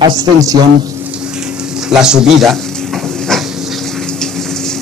ascensión, la subida,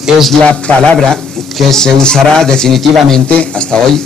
es la palabra que se usará definitivamente hasta hoy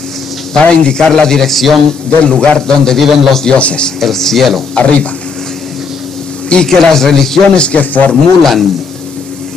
para indicar la dirección del lugar donde viven los dioses, el cielo, arriba. Y que las religiones que formulan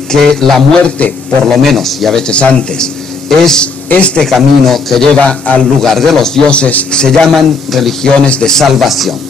que la muerte, por lo menos, y a veces antes, es este camino que lleva al lugar de los dioses, se llaman religiones de salvación.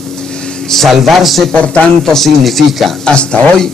Salvarse, por tanto, significa hasta hoy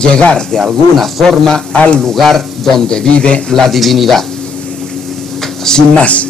llegar de alguna forma al lugar donde vive la divinidad. Sin más,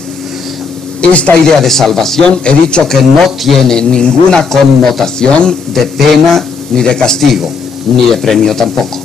esta idea de salvación he dicho que no tiene ninguna connotación de pena ni de castigo, ni de premio tampoco.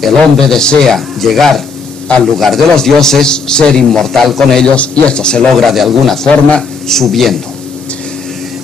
El hombre desea llegar al lugar de los dioses, ser inmortal con ellos, y esto se logra de alguna forma subiendo.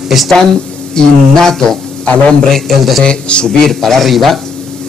Es tan innato al hombre el deseo subir para arriba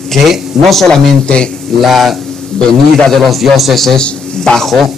que no solamente la venida de los dioses es bajo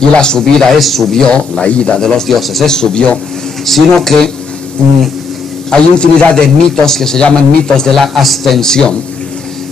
y la subida es subió, la ida de los dioses es subió, sino que mm, hay infinidad de mitos que se llaman mitos de la ascensión,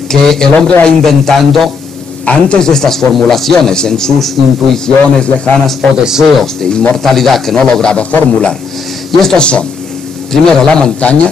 que el hombre va inventando antes de estas formulaciones, en sus intuiciones lejanas o deseos de inmortalidad que no lograba formular. Y estos son, primero, la montaña.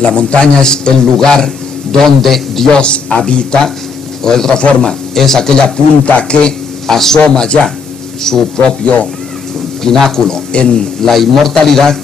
La montaña es el lugar donde Dios habita, o de otra forma, es aquella punta que asoma ya su propio pináculo en la inmortalidad.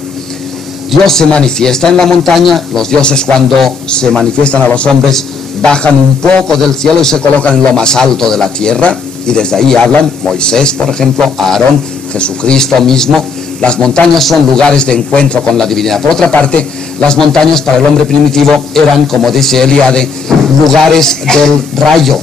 Dios se manifiesta en la montaña, los dioses cuando se manifiestan a los hombres bajan un poco del cielo y se colocan en lo más alto de la tierra y desde ahí hablan Moisés, por ejemplo, Aarón, Jesucristo mismo. Las montañas son lugares de encuentro con la divinidad. Por otra parte, las montañas para el hombre primitivo eran, como dice Eliade, lugares del rayo.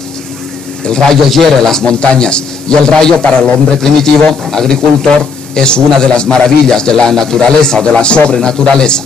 El rayo hiere las montañas y el rayo para el hombre primitivo, agricultor, es una de las maravillas de la naturaleza o de la sobrenaturaleza.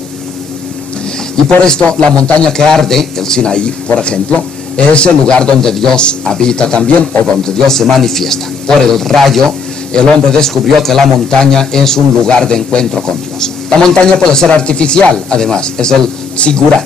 Y por esto la montaña que arde, el Sinaí, por ejemplo, es el lugar donde Dios habita también o donde Dios se manifiesta. Por el rayo, el hombre descubrió que la montaña es un lugar de encuentro con Dios. La montaña puede ser artificial, además, es el Sigurat.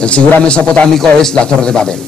El Sigurat mesopotámico es la torre de Babel.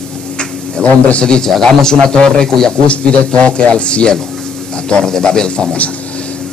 El hombre se dice, hagamos una torre cuya cúspide toque al cielo, la torre de Babel famosa.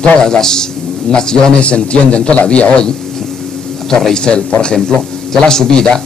Todas las naciones entienden todavía hoy, la torre Eiffel, por ejemplo, que la subida,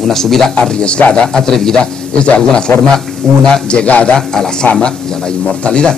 una, subida arriesgada, atrevida, es de alguna forma una llegada a la fama y a la inmortalidad.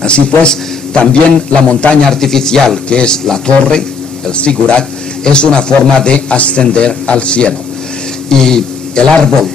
Así pues, también la montaña artificial, que es la torre, el figurat, es una forma de ascender al cielo. Y el árbol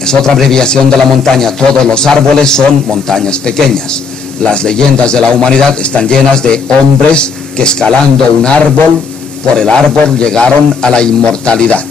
es otra abreviación de la montaña. Todos los árboles son montañas pequeñas. Las leyendas de la humanidad están llenas de hombres que escalando un árbol por el árbol llegaron a la inmortalidad.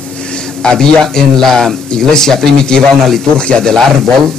Había en la iglesia primitiva una liturgia del árbol.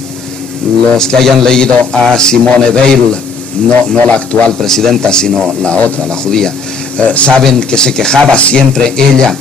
Los que hayan leído a Simone Weil, no, no la actual presidenta, sino la otra, la judía, eh, saben que se quejaba siempre ella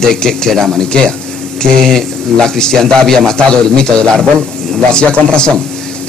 de que, que era maniquea, que la cristiandad había matado el mito del árbol, lo hacía con razón.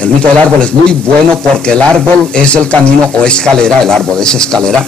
El mito del árbol es muy bueno porque el árbol es el camino o escalera, el árbol es escalera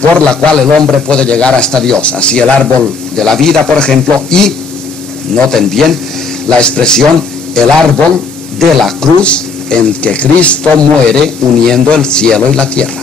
por la cual el hombre puede llegar hasta Dios. Así el árbol de la vida, por ejemplo, y, noten bien, la expresión el árbol de la cruz en que Cristo muere uniendo el cielo y la tierra.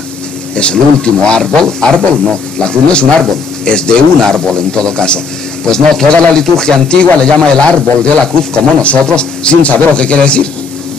Es el último árbol, árbol no, la cruz no es un árbol, es de un árbol en todo caso. Pues no, toda la liturgia antigua le llama el árbol de la cruz como nosotros, sin saber lo que quiere decir.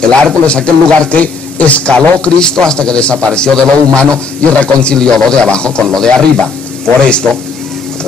El árbol es aquel lugar que escaló Cristo hasta que desapareció de lo humano y reconcilió lo de abajo con lo de arriba. Por esto,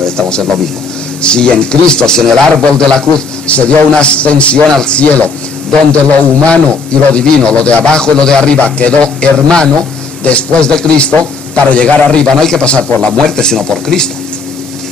estamos en lo mismo. Si en Cristo, si en el árbol de la cruz se dio una ascensión al cielo, donde lo humano y lo divino, lo de abajo y lo de arriba quedó hermano, después de Cristo, para llegar arriba no hay que pasar por la muerte, sino por Cristo.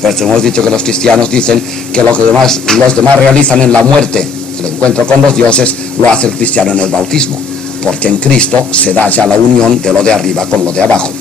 Pero hemos dicho que los cristianos dicen que lo que demás, los demás realizan en la muerte, el encuentro con los dioses, lo hace el cristiano en el bautismo porque en Cristo se da ya la unión de lo de arriba con lo de abajo.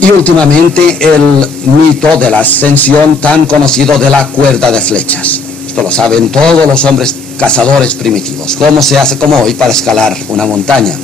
Y últimamente el mito de la ascensión tan conocido de la cuerda de flechas. Esto lo saben todos los hombres cazadores primitivos. ¿Cómo se hace como hoy para escalar una montaña?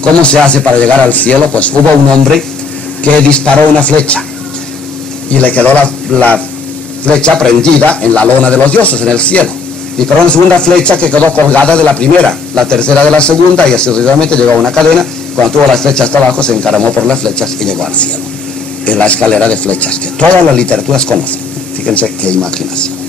¿Cómo se hace para llegar al cielo? Pues hubo un hombre que disparó una flecha y le quedó la, flecha prendida en la lona de los dioses, en el cielo. Pero una segunda flecha que quedó colgada de la primera, la tercera de la segunda, y así sucesivamente llegó a una cadena. Cuando tuvo las flechas hasta abajo, se encaramó por las flechas y llegó al cielo. En la escalera de flechas que todas las literaturas conocen. Fíjense qué imaginación.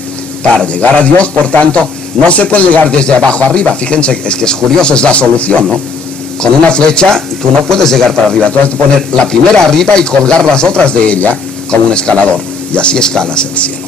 Para llegar a Dios, por tanto, no se puede llegar desde abajo arriba. Fíjense, es que es curioso, es la solución, ¿no? Con una flecha tú no puedes llegar para arriba, tú has de poner la primera arriba y colgar las otras de ella como un escalador. Y así escalas el cielo.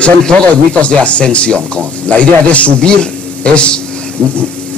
Son todos mitos de ascensión. La idea de subir es,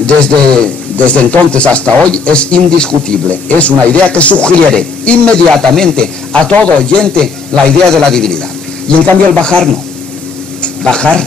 desde, desde entonces hasta hoy, es indiscutible. Es una idea que sugiere inmediatamente a todo oyente la idea de la divinidad. Y en cambio el bajar no. Bajar,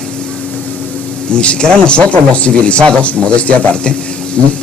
ni siquiera nosotros los civilizados, modestia aparte,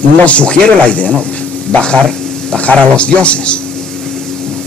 nos sugiere la idea, ¿no? Bajar, bajar a los dioses.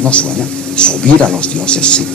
No suena. Subir a los dioses, sí.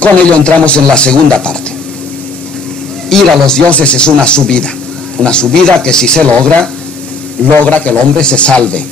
Con ello entramos en la segunda parte. Ir a los dioses es una subida. Una subida que si se logra, logra que el hombre se salve.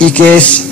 Y que es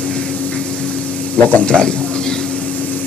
lo contrario.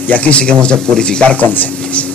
Y aquí seguimos de purificar conceptos.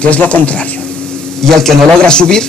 ¿Qué es lo contrario? Y el que no logra subir,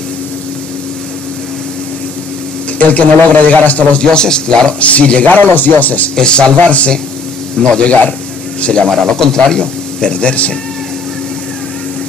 el que no logra llegar hasta los dioses, claro, si llegar a los dioses es salvarse, no llegar se llamará lo contrario, perderse.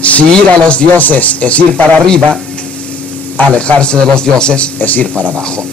Si ir a los dioses es ir para arriba, alejarse de los dioses es ir para abajo.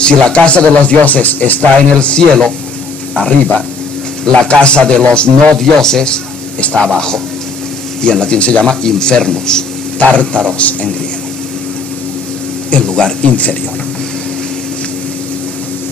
Si la casa de los dioses está en el cielo, arriba, la casa de los no dioses está abajo y en latín se llama infernus, tártaros en griego, el lugar inferior.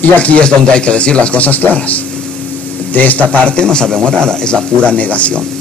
Y aquí es donde hay que decir las cosas claras. De esta parte no sabemos nada, es la pura negación.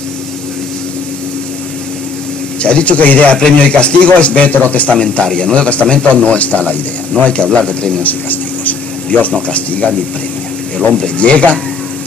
Se ha dicho que idea de premio y castigo es veterotestamentaria. En el Nuevo Testamento no está la idea. No hay que hablar de premios y castigos. Dios no castiga ni premia. El hombre llega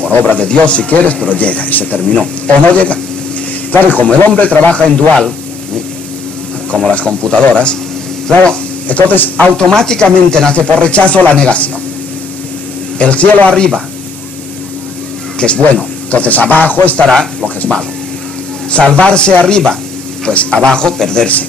por obra de Dios si quieres, pero llega y se terminó. O no llega. Claro, y como el hombre trabaja en dual, como las computadoras, claro, entonces automáticamente nace por rechazo la negación. El cielo arriba, que es bueno, entonces abajo estará lo que es malo. Salvarse arriba, pues abajo perderse.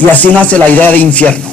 Y así nace la idea de infierno.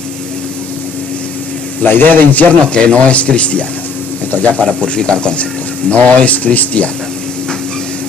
La idea de infierno que no es cristiana. Esto ya para purificar conceptos. No es cristiana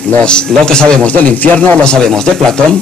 lo que sabemos del infierno lo sabemos de Platón.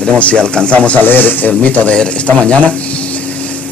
Veremos si alcanzamos a leer el mito de esta mañana.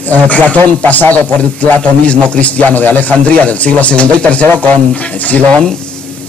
Eh, Platón pasado por el platonismo cristiano de Alejandría del siglo II y III con Filón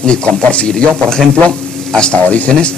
y con Porfirio, por ejemplo, hasta Orígenes.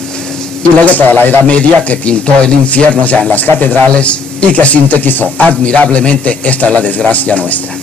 Y luego toda la Edad Media que pintó el infierno ya en las catedrales y que sintetizó admirablemente esta es la desgracia nuestra,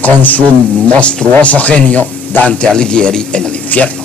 con su monstruoso genio Dante Alighieri en el infierno.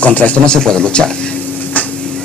Contra esto no se puede luchar.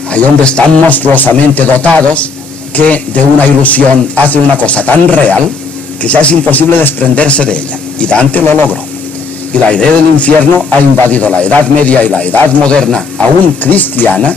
Hay hombres tan monstruosamente dotados que de una ilusión hacen una cosa tan real que ya es imposible desprenderse de ella. Y Dante lo logró. Y la idea del infierno ha invadido la Edad Media y la Edad Moderna, aún cristiana,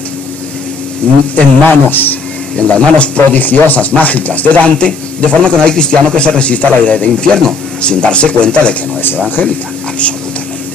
en manos, en las manos prodigiosas, mágicas de Dante, de forma que no hay cristiano que se resista a la idea de infierno, sin darse cuenta de que no es evangélica. Absolutamente.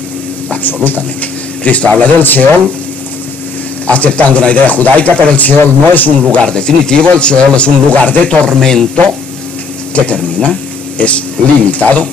Absolutamente. Cristo habla del Sheol, aceptando una idea judaica, pero el Sheol no es un lugar definitivo, el Sheol es un lugar de tormento que termina, es limitado.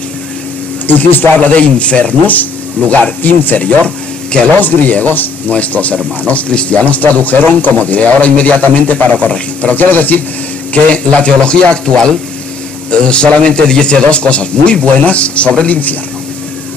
Y Cristo habla de infernus, lugar inferior, que los griegos, nuestros hermanos cristianos, tradujeron, como diré ahora inmediatamente, para corregir. Pero quiero decir que la teología actual eh, solamente dice dos cosas muy buenas sobre el infierno.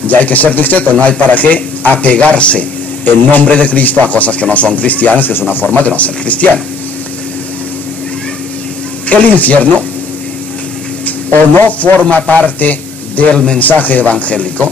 Ya hay que ser discreto, no hay para qué apegarse en nombre de Cristo a cosas que no son cristianas, que es una forma de no ser cristiano. El infierno o no forma parte del mensaje evangélico,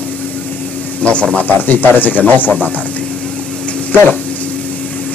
no forma parte y parece que no forma parte. Pero,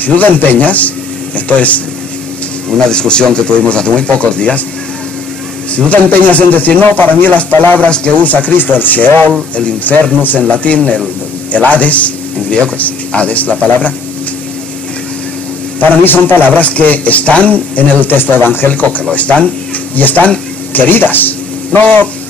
si tú te empeñas, esto es una discusión que tuvimos hace muy pocos días, si tú te empeñas en decir, no, para mí las palabras que usa Cristo, el Sheol, el Infernus en latín, el, el Hades, en griego es Hades la palabra, para mí son palabras que están en el texto evangélico, que lo están, y están queridas No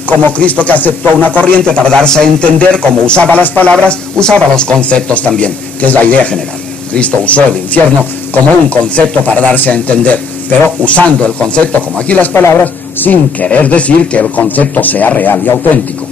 como Cristo que aceptó una corriente para darse a entender cómo usaba las palabras, usaba los conceptos también, que es la idea general. Cristo usó el infierno como un concepto para darse a entender, pero usando el concepto como aquí las palabras, sin querer decir que el concepto sea real y auténtico.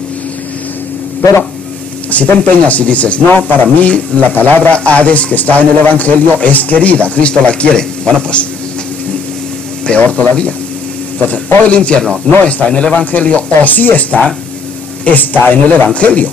Pero si te empeñas y dices, no, para mí la palabra Hades que está en el Evangelio es querida, Cristo la quiere, bueno, pues peor todavía. Entonces, o el infierno no está en el Evangelio, o sí está, está en el Evangelio.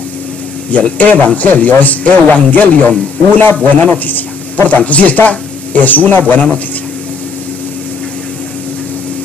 Y el Evangelio es Evangelion, una buena noticia. Por tanto, si está, es una buena noticia.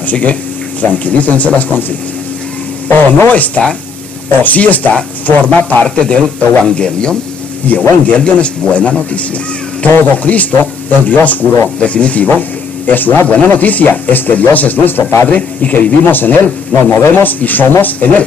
Así que tranquilícense las conciencias. O no está, o si está, forma parte del Evangelion, y Evangelion es buena noticia. Todo Cristo, el Dios curó definitivo, es una buena noticia, es que Dios es nuestro Padre y que vivimos en Él, nos movemos y somos en Él.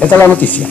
Esta es la noticia.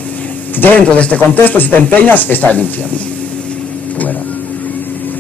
Dentro de este contexto, si te empeñas, está el infierno.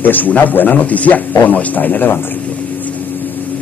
Es una buena noticia o no está en el Evangelio.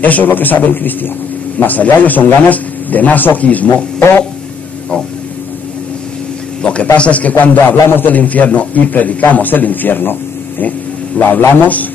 Eso es lo que sabe el cristiano. Más allá de son ganas de masoquismo o. Lo que pasa es que cuando hablamos del infierno y predicamos el infierno, ¿eh? lo hablamos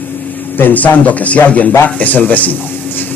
pensando que si alguien va es el vecino,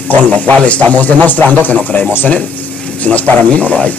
con lo cual estamos demostrando que no creemos en él. Si no es para mí, no lo hay.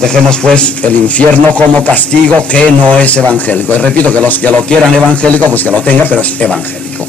Dejemos pues el infierno como castigo que no es evangélico. Y repito que los que lo quieran evangélico, pues que lo tenga, pero es evangélico.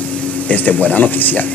Es de buena noticia.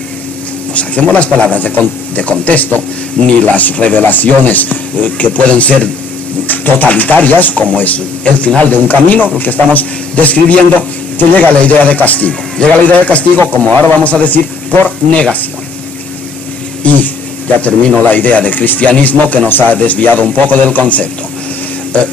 No saquemos las palabras de, de contexto, ni las revelaciones eh, que pueden ser totalitarias, como es el final de un camino, lo que estamos describiendo, que llega la idea de castigo. Llega la idea de castigo, como ahora vamos a decir, por negación. Y ya termino la idea de cristianismo que nos ha desviado un poco del concepto. Eh,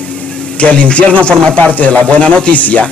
que el infierno forma parte de la buena noticia,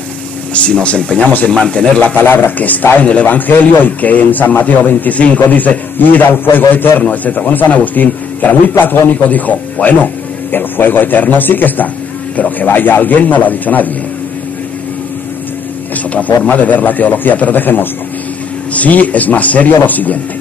si nos empeñamos en mantener la palabra que está en el Evangelio y que en San Mateo 25 dice, ir al fuego eterno, etc. Bueno, San Agustín, que era muy platónico, dijo, bueno, el fuego eterno sí que está, pero que vaya alguien no lo ha dicho nadie. Otra forma de ver la teología, pero dejémoslo. Sí es más serio lo siguiente.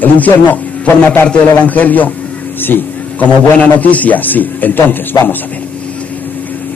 ¿El infierno forma parte del Evangelio? Sí. ¿Como buena noticia? Sí. Entonces, vamos a ver.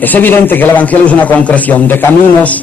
Es evidente que el Evangelio es una concreción de caminos,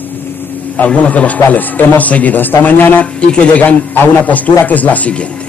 algunos de los cuales hemos seguido esta mañana, y que llegan a una postura que es la siguiente.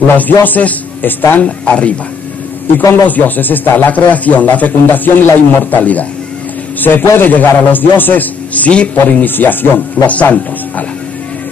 Los dioses están arriba, y con los dioses está la creación, la fecundación y la inmortalidad. Se puede llegar a los dioses, sí, por iniciación, los santos,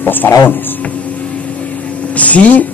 los faraones. Sí,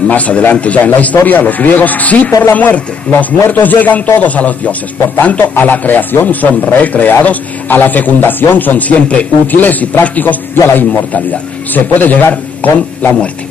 más adelante ya en la historia, los griegos, sí por la muerte. Los muertos llegan todos a los dioses. Por tanto, a la creación son recreados, a la fecundación son siempre útiles y prácticos y a la inmortalidad. Se puede llegar con la muerte.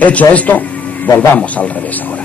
Hecho esto, volvamos al revés ahora.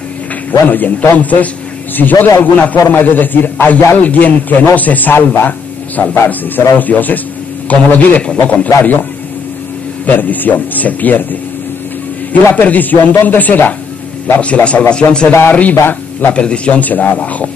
Bueno, y entonces, si yo de alguna forma he de decir, hay alguien que no se salva, salvarse y ser a los dioses, como lo diré? Pues lo contrario, perdición, se pierde. ¿Y la perdición dónde se da? Claro, si la salvación se da arriba, la perdición se da abajo.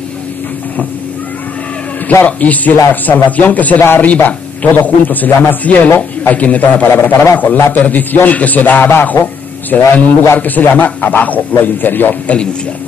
Claro, y si la salvación que se da arriba, todo junto se llama cielo, hay que meter una palabra para abajo. La perdición que se da abajo, se da en un lugar que se llama abajo, lo inferior, el infierno.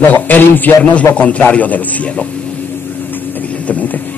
Luego, el infierno es lo contrario del cielo,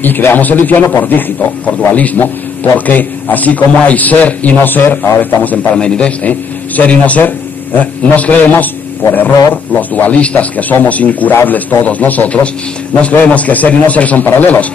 Y creamos el infierno por dígito, por dualismo, porque así como hay ser y no ser, ahora estamos en Parmenides, ¿eh? ser y no ser, ¿eh? nos creemos, por error, los dualistas que somos incurables todos nosotros, nos creemos que ser y no ser son paralelos.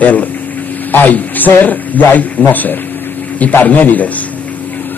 El hay ser y hay no ser. Y Parménides,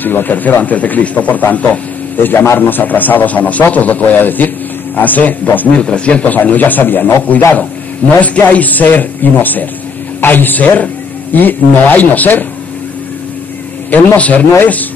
siglo III antes de Cristo, por tanto, es llamarnos atrasados a nosotros, lo que voy a decir. Hace 2300 años ya sabía, no, cuidado, no es que hay ser y no ser, hay ser y no hay no ser. El no ser no es.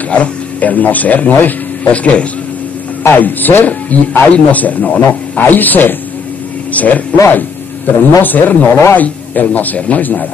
Claro, el no ser no es. Pues ¿qué es? Hay ser y hay no ser. No, no, hay ser. Ser lo hay, pero no ser no lo hay. El no ser no es nada.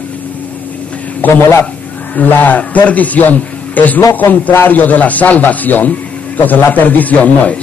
Como la, la perdición es lo contrario de la salvación, entonces la perdición no es.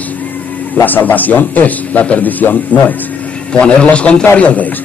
La salvación es, la perdición no es. Poner los contrarios eso.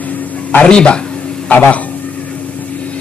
Arriba, abajo.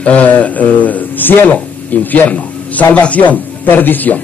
Eh, eh, cielo, infierno. Salvación, perdición.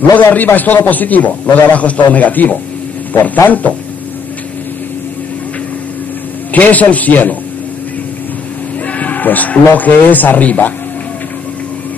Lo de arriba es todo positivo, lo de abajo es todo negativo. Por tanto, ¿qué es el cielo? Pues lo que es arriba.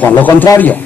Con lo contrario,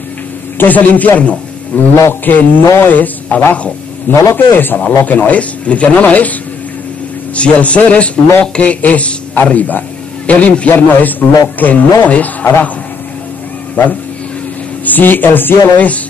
¿qué es el infierno? Lo que no es abajo. No lo que es abajo, lo que no es. El infierno no es. Si el ser es lo que es arriba, el infierno es lo que no es abajo. ¿Vale? Si el cielo es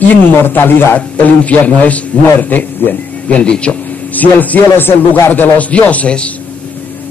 inmortalidad, el infierno es muerte, bien, bien dicho. Si el cielo es el lugar de los dioses,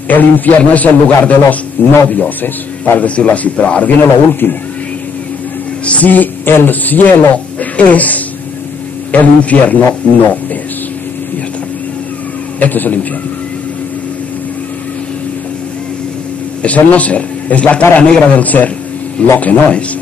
el infierno es el lugar de los no dioses, para decirlo así. Pero ahora viene lo último. Si el cielo es, el infierno no es. Este es el infierno. Es el no ser, es la cara negra del ser, lo que no es.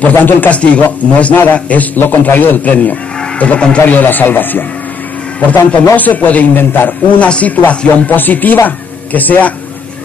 Por tanto, el castigo no es nada, es lo contrario del premio, es lo contrario de la salvación. Por tanto, no se puede inventar una situación positiva que sea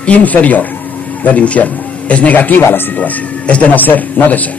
inferior del infierno. Es negativa la situación, es de no ser, no de ser.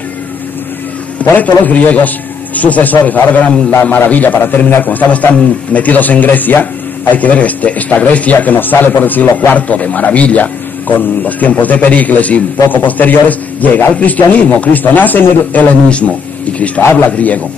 Por esto los griegos sucesores, ahora verán la maravilla para terminar, como estamos tan metidos en Grecia, hay que ver este, esta Grecia que nos sale por el siglo IV de maravilla, con los tiempos de Pericles y poco posteriores, llega al cristianismo. Cristo nace en el helenismo y Cristo habla griego.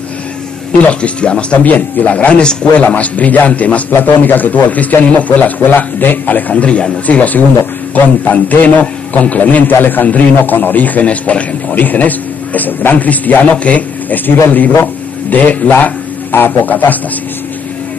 Y los cristianos también. Y la gran escuela más brillante, más platónica que tuvo el cristianismo fue la escuela de Alejandría, en el siglo II, con Panteno, con Clemente Alejandrino, con Orígenes, por ejemplo. Orígenes es el gran cristiano que escribe el libro de la apocatástasis.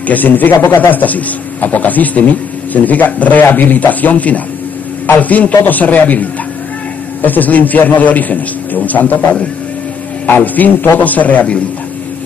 ¿Qué significa apocatástasis? Apocacistemi significa rehabilitación final. Al fin todo se rehabilita. Este es el infierno de orígenes de un santo padre. Al fin todo se rehabilita.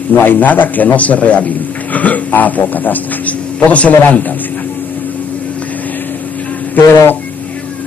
No hay nada que no se rehabilite. Apocatástasis. Todo se levanta al final. Pero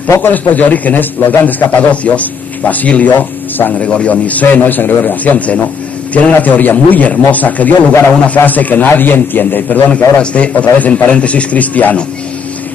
poco después de Orígenes, los grandes capadocios, Basilio, San Gregorio Niceno y San Gregorio Nacianceno, tienen una teoría muy hermosa que dio lugar a una frase que nadie entiende. Y perdone que ahora esté otra vez en paréntesis cristiano.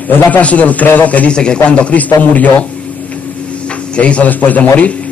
Es la frase del credo que dice que cuando Cristo murió, ¿qué hizo después de morir?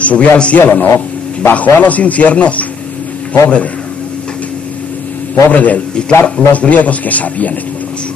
Subió al cielo, no. Bajó a los infiernos. Pobre de él. Pobre de él. Y claro, los griegos que sabían esto,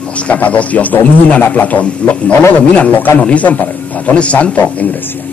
los, capadocios dominan a Platón. No lo dominan, lo canonizan. Para, Platón es santo en Grecia.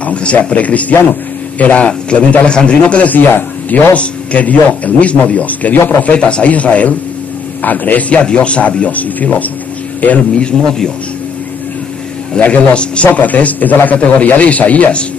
Aunque sea precristiano. Era Clemente Alejandrino que decía, Dios que dio, el mismo Dios que dio profetas a Israel, a Grecia dio sabios y filósofos el mismo Dios. Sea que los Sócrates es de la categoría de Isaías,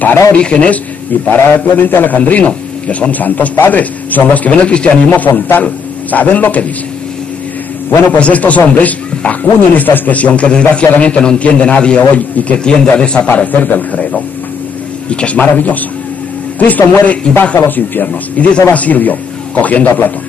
para Orígenes y para Clemente Alejandrino, que son santos padres, son los que ven el cristianismo frontal, saben lo que dice. Bueno, pues estos hombres acuñan esta expresión que desgraciadamente no entiende nadie hoy y que tiende a desaparecer del credo, y que es maravillosa. Cristo muere y baja a los infiernos, y dice Basilio, cogiendo a Platón.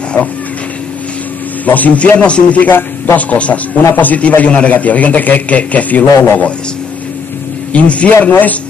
Claro. Los infiernos significa dos cosas, una positiva y una negativa. Fíjate que, que, que filólogo es. Infierno es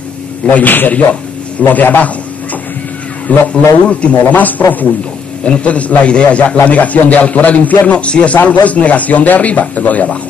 lo inferior, lo de abajo, lo, lo, último, lo más profundo. Entonces la idea ya, la negación de altura del infierno, si es algo es negación de arriba, es lo de abajo.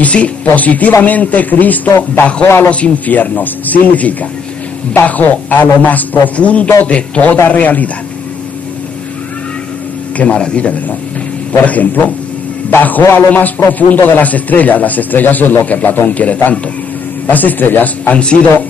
Y sí, positivamente Cristo bajó a los infiernos, significa, bajó a lo más profundo de toda realidad. Qué maravilla, ¿verdad? Por ejemplo, bajó a lo más profundo de las estrellas. Las estrellas es lo que Platón quiere tanto. Las estrellas han sido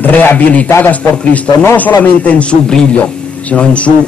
rehabilitadas por Cristo, no solamente en su brillo, sino en su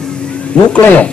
núcleo.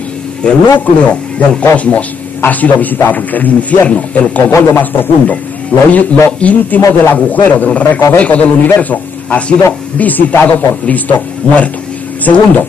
El núcleo del cosmos ha sido visitado, porque el infierno, el cogollo más profundo, lo, lo íntimo del agujero, del recoveco del universo, ha sido visitado por Cristo muerto. Segundo,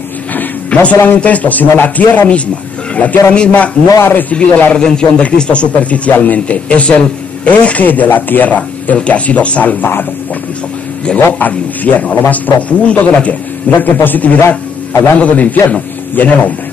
no solamente esto, sino la tierra misma. La tierra misma no ha recibido la redención de Cristo superficialmente. Es el eje de la tierra el que ha sido salvado por Cristo. Llegó al infierno, a lo más profundo de la tierra. Mira qué positividad, hablando del infierno, y en el hombre.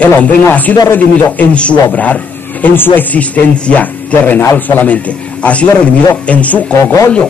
El hombre no ha sido redimido en su obrar, en su existencia terrenal solamente. Ha sido redimido en su cogollo.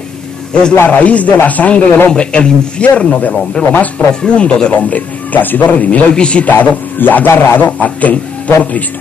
Es la raíz de la sangre del hombre, el infierno del hombre, lo más profundo del hombre, que ha sido redimido y visitado y agarrado a quien por Cristo.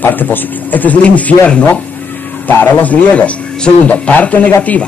Parte positiva. Este es el infierno para los griegos. Segundo, parte negativa.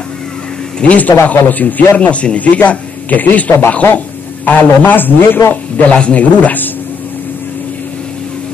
Cristo bajó a los infiernos significa que Cristo bajó a lo más negro de las negruras,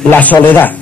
la soledad.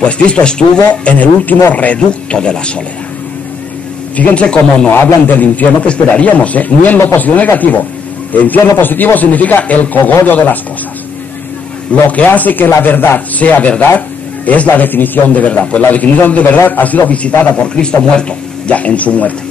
Pues Cristo estuvo en el último reducto de la soledad. Fíjense cómo no hablan del infierno que esperaríamos, ¿eh? ni en lo positivo negativo. El infierno positivo significa el cogollo de las cosas. Lo que hace que la verdad sea verdad es la definición de verdad. Pues la definición de verdad ha sido visitada por Cristo muerto, ya en su muerte.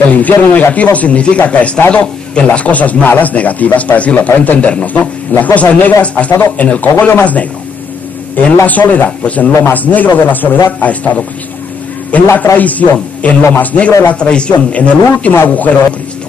El infierno negativo significa que ha estado en las cosas malas, negativas, para decirlo, para entendernos, ¿no? En las cosas negras ha estado en el cogollo más negro. En la soledad, pues en lo más negro de la soledad ha estado Cristo. En la traición, en lo más negro de la traición, en el último agujero de Cristo.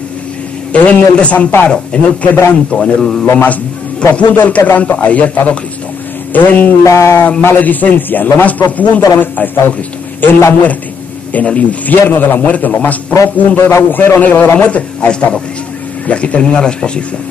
En el desamparo, en el quebranto, en lo más profundo del quebranto, ahí ha estado Cristo. En la maledicencia, en lo más profundo ha estado Cristo. En la muerte, en el infierno de la muerte, en lo más profundo del agujero negro de la muerte, ha estado Cristo. Y aquí termina la exposición.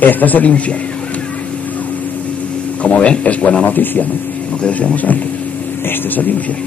Este es el infierno. Como ven, es buena noticia, ¿no? Lo que decíamos antes. Este es el infierno.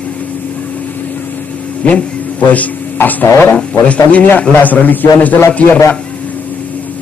Bien, pues hasta ahora, por esta línea, las religiones de la tierra,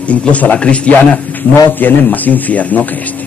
incluso la cristiana, no tienen más infierno que este.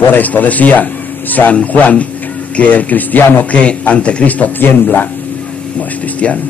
Por esto decía San Juan que el cristiano que ante Cristo tiembla no es cristiano.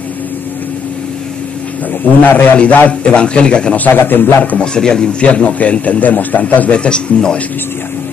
Una realidad evangélica que nos haga temblar, como sería el infierno que entendemos tantas veces, no es cristiano.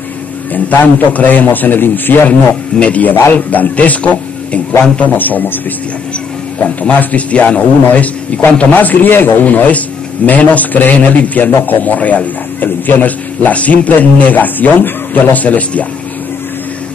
En tanto creemos en el infierno medieval, dantesco, en cuanto no somos cristianos. Cuanto más cristiano uno es y cuanto más griego uno es, menos cree en el infierno como realidad. El infierno es la simple negación de lo celestial.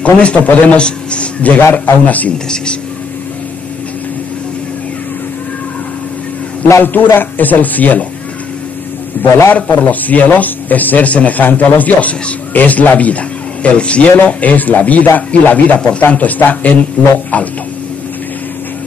Con esto podemos llegar a una síntesis. La altura es el cielo. Volar por los cielos es ser semejante a los dioses. Es la vida. El cielo es la vida y la vida por tanto está en lo alto.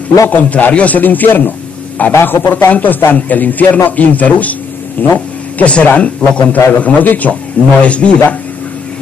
Lo contrario es el infierno. Abajo por tanto están el infierno inferus, ¿no? Que serán lo contrario de lo que hemos dicho. No es vida.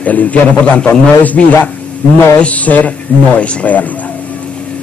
El infierno por tanto no es vida, no es ser, no es realidad.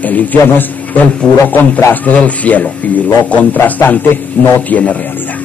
El infierno es el puro contraste del cielo y lo contrastante no tiene realidad.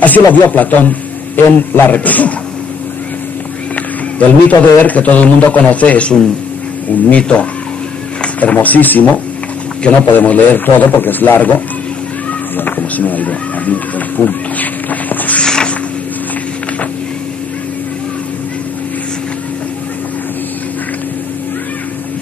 Así lo vio Platón en la República. El mito de Er, que todo el mundo conoce, es un, un mito hermosísimo, que no podemos leer todo porque es largo. Como si el punto.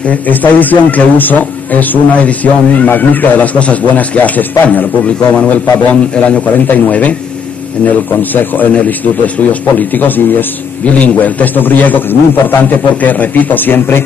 E, esta edición que uso es una edición magnífica de las cosas buenas que hace España. Lo publicó Manuel Pavón el año 49 en el Consejo, en el Instituto de Estudios Políticos y es bilingüe. El texto griego que es muy importante porque repito siempre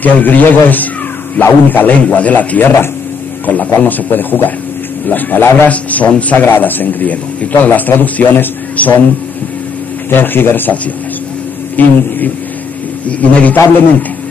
que el griego es la única lengua de la tierra con la cual no se puede jugar. Las palabras son sagradas en griego y todas las traducciones son tergiversaciones. inevitablemente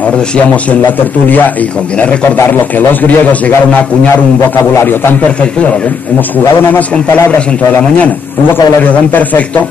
Ahora decíamos en la tertulia, y conviene recordarlo, que los griegos llegaron a acuñar un vocabulario tan perfecto, ya lo ven, hemos jugado nada más con palabras en toda la mañana, un vocabulario tan perfecto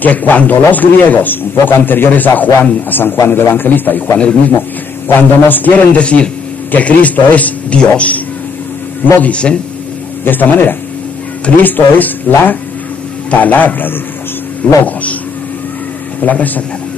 que cuando los griegos, un poco anteriores a Juan, a San Juan el Evangelista y Juan el mismo, cuando nos quieren decir que Cristo es Dios, lo dicen de esta manera. Cristo es la palabra de Dios, logos. La palabra es sagrada.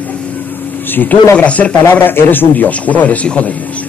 Si tú logras ser palabra, eres un Dios, juro, eres hijo de Dios.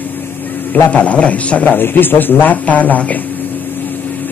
La palabra es sagrada y Cristo es la palabra.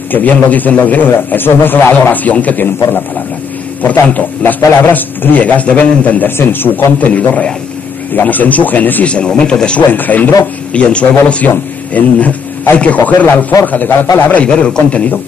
Que bien lo dicen los griegos, eso es nuestra adoración que tienen por la palabra. Por tanto, las palabras griegas deben entenderse en su contenido real, digamos en su génesis, en el momento de su engendro y en su evolución. Hay que coger la alforja de cada palabra y ver el contenido,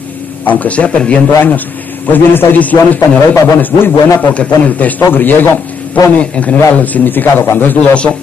aunque sea perdiendo años. Pues bien, esta edición española de Pavón es muy buena porque pone el texto griego pone en general el significado cuando es dudoso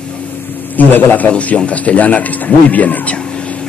y luego la traducción castellana que está muy bien hecha.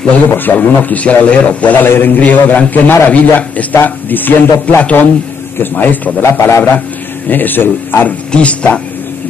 Lo digo por si alguno quisiera leer o pueda leer en griego, verán qué maravilla está diciendo Platón, que es maestro de la palabra, eh, es el artista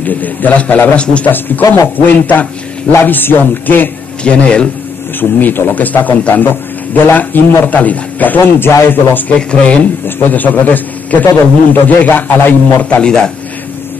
de, de, las palabras justas, y cómo cuenta la visión que tiene él, es un mito lo que está contando, de la inmortalidad. Platón ya es de los que creen, después de Sócrates, que todo el mundo llega a la inmortalidad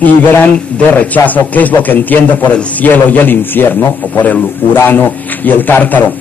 y verán de rechazo qué es lo que entiende por el cielo y el infierno, o por el Urano y el Tártaro.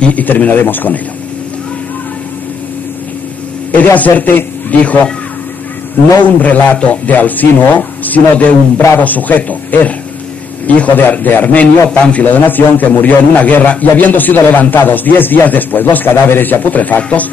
Y, terminaremos con ello. He de hacerte dijo no un relato de Alcino, sino de un bravo sujeto, Er, hijo de, de, Armenio, pánfilo de nación, que murió en una guerra, y habiendo sido levantados diez días después los cadáveres ya putrefactos,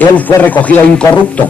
él fue recogido incorrupto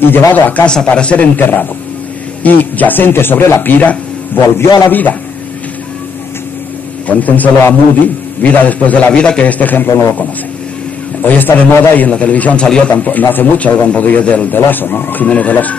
y llevado a casa para ser enterrado. Y yacente sobre la pira, volvió a la vida. Cuéntenselo a Moody, vida después de la vida, que este ejemplo no lo conoce. Hoy está de moda y en la televisión salió no hace mucho con Rodríguez del, Oso, ¿no? Jiménez del Oso.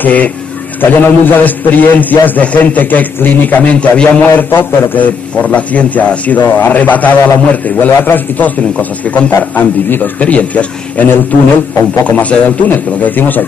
Que está lleno el mundo de experiencias de gente que clínicamente había muerto, pero que por la ciencia ha sido arrebatado a la muerte y vuelve atrás y todos tienen cosas que contar. Han vivido experiencias en el túnel o un poco más allá del túnel, pero lo que decimos hoy.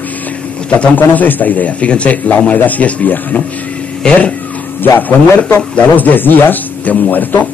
Platón conoce esta idea. Fíjense, la humanidad sí es vieja, ¿no? Er ya fue muerto, ya los 10 días de muerto,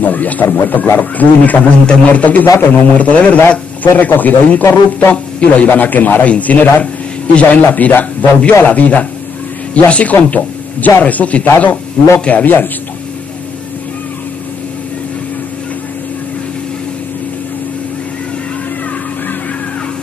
no debía estar muerto, claro, clínicamente muerto quizá, pero no muerto de verdad, fue recogido incorrupto y lo iban a quemar, a incinerar, y ya en la pira volvió a la vida, y así contó, ya resucitado, lo que había visto.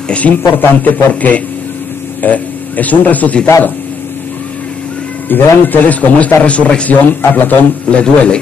Es importante porque eh, es un resucitado. Y verán ustedes cómo esta resurrección a Platón le duele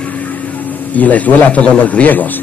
y les duele a todos los griegos.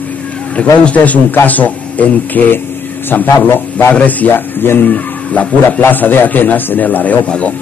Recuerden ustedes un caso en que San Pablo va a Grecia y en la pura plaza de Atenas, en el Areópago,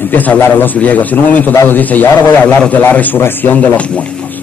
empieza a hablar a los griegos y en un momento dado dice, y ahora voy a hablaros de la resurrección de los muertos.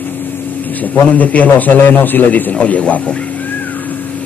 Y se ponen de pie los helenos y le dicen, oye guapo,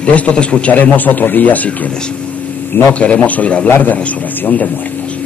de esto te escucharemos otro día si quieres. No queremos oír hablar de resurrección de muertos.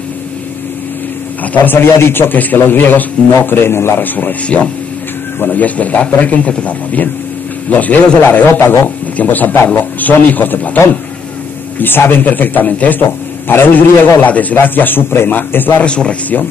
Hasta ahora se había dicho que es que los griegos no creen en la resurrección. Bueno, y es verdad, pero hay que interpretarlo bien. Los griegos del Areópago, del tiempo de San Pablo, son hijos de Platón y saben perfectamente esto. Para el griego la desgracia suprema es la resurrección.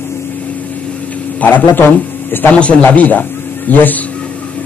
Para Platón estamos en la vida y es,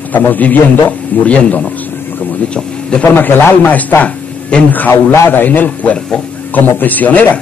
estamos viviendo, muriéndonos, lo que hemos dicho. De forma que el alma está enjaulada en el cuerpo como prisionera.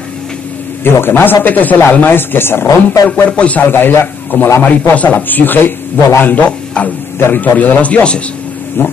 Y lo que más apetece el alma es que se rompa el cuerpo y salga ella como la mariposa, la psique, volando al territorio de los dioses. ¿no?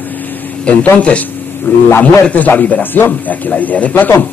Entonces, la muerte es la liberación, aquí la idea de Platón.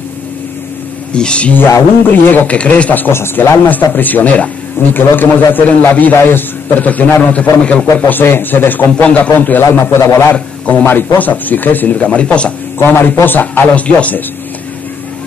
Y si a un griego que cree estas cosas, que el alma está prisionera, y que lo que hemos de hacer en la vida es perfeccionarnos de forma que el cuerpo se, se descomponga pronto y el alma pueda volar como mariposa, psique significa mariposa, como mariposa a los dioses.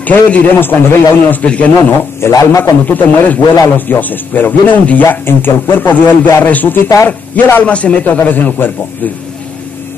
¿Qué diremos cuando venga uno y nos explique? No, no, el alma cuando tú te mueres vuela a los dioses, pero viene un día en que el cuerpo vuelve a resucitar y el alma se mete otra vez en el cuerpo.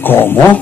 ¿Cómo?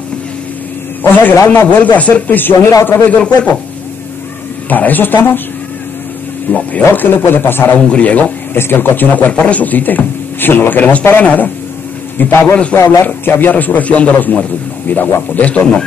O sea que el alma vuelve a ser prisionera otra vez del cuerpo. ¿Para eso estamos? Lo peor que le puede pasar a un griego es que el cochino cuerpo resucite. Si no lo queremos para nada. Y Pablo les fue a hablar que había resurrección de los muertos. No, mira guapo, de esto no.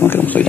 No, queremos oír.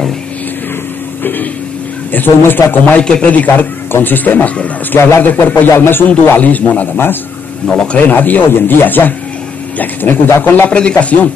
Eso demuestra cómo hay que predicar con sistemas, ¿verdad? Es que hablar de cuerpo y alma es un dualismo nada más. No lo cree nadie hoy en día ya. Y hay que tener cuidado con la predicación.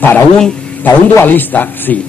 Para un, para un dualista, sí.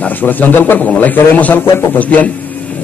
La resurrección del cuerpo, como le queremos al cuerpo, pues bien,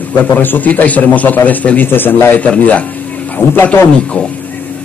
el cuerpo resucita y seremos otra vez felices en la eternidad. Para un platónico,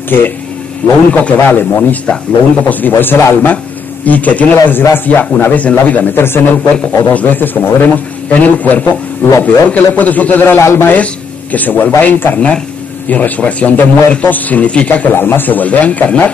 que lo único que vale, monista, lo único positivo es el alma, y que tiene la desgracia una vez en la vida meterse en el cuerpo, o dos veces, como veremos, en el cuerpo, lo peor que le puede suceder al alma es que se vuelva a encarnar. Y resurrección de muertos significa que el alma se vuelve a encarnar.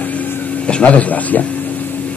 Es una desgracia.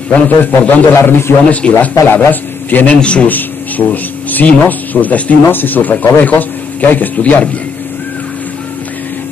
Bueno, entonces, por donde las religiones y las palabras tienen sus, sus sinos, sus destinos y sus recovejos que hay que estudiar bien.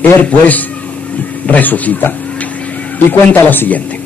Él, pues, resucita y cuenta lo siguiente.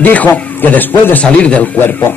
Dijo que después de salir del cuerpo,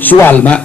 su alma,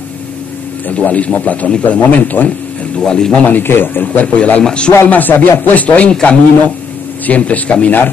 el dualismo platónico de momento, ¿eh? el dualismo maniqueo, el cuerpo y el alma, su alma se había puesto en camino, siempre es caminar,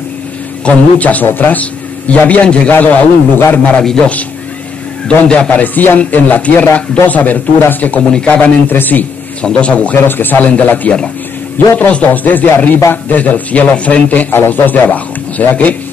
con muchas otras, y habían llegado a un lugar maravilloso, donde aparecían en la tierra dos aberturas que comunicaban entre sí, son dos agujeros que salen de la tierra, y otros dos desde arriba, desde el cielo, frente a los dos de abajo. O sea que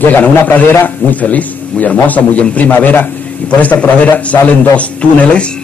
llegan a una pradera muy feliz, muy hermosa, muy en primavera, y por esta pradera salen dos túneles,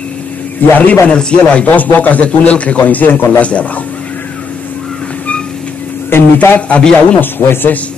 y arriba en el cielo hay dos bocas de túnel que coinciden con las de abajo. En mitad había unos jueces,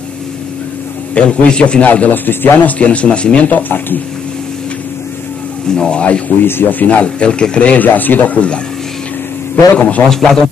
el juicio final de los cristianos tiene su nacimiento aquí. No hay juicio final, el que cree ya ha sido juzgado. Pero como somos Platón,